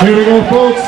Here we go, folks.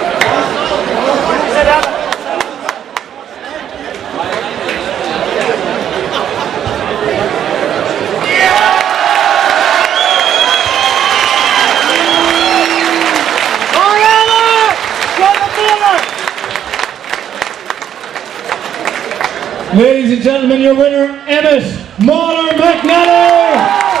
Ladies and gentlemen, your winner, Emmet Mauler McNally.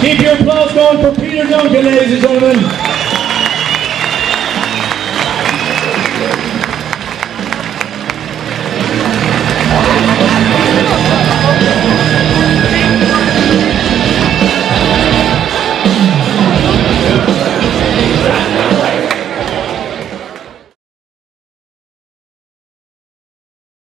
Keep your applause going for Peter Duncan, ladies and gentlemen.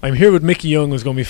I'm here with Mickey Young, who's going to be